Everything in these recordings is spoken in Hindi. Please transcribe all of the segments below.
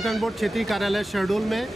बोर्ड क्षेत्रीय कार्यालय शहडोल में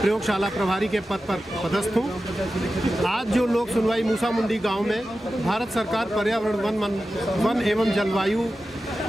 प्रयोगशाला प्रभारी के पद पर पदस्थ हूँ। आज जो लोक सुनवाई मूसा मुंडी गाँव में भारत सरकार पर्यावरण वन वन एवं जलवायु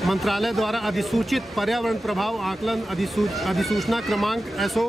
मंत्रालय द्वारा अधिसूचित पर्यावरण प्रभाव आकलन अधिसू, अधिसूचना क्रमांक एसओ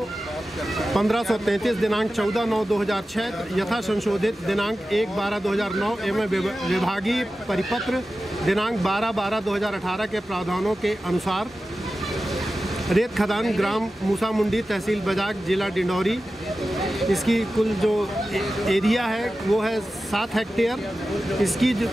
1533 दिनांक 14 नौ 2006 यथा संशोधित दिनांक 1 बारह 2009 एवं विभागीय परिपत्र दिनांक 12 बारह 2018 के प्रावधानों के अनुसार रेत खदान, ग्राम मूसा मुंडी तहसील बजाक जिला डिंडौरी। इसकी कुल जो एरिया है, वो है सात हेक्टेयर। इसकी जो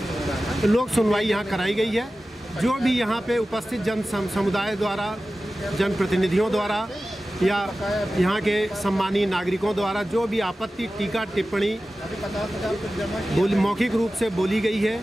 लोक सुनवाई यहाँ कराई गई है। जो भी यहाँ पे उपस्थित जन समुदाय द्वारा, जनप्रतिनिधियों द्वारा या यहाँ के सम्मानीय नागरिकों द्वारा जो भी आपत्ति टीका टिप्पणी बोली मौखिक रूप से बोली गई है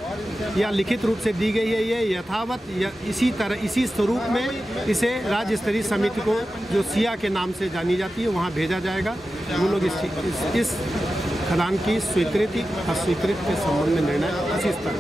या लिखित रूप से दी गई है ये यथावत या इसी तरह इसी स्वरूप में इसे राज्य स्तरीय समिति को जो सिया के नाम से जानी जाती है वहाँ भेजा जाएगा। वो लोग इस, इस, इस खदान की स्वीकृति अस्वीकृति के संबंध में निर्णय इसी स्तर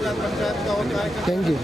थैंक यू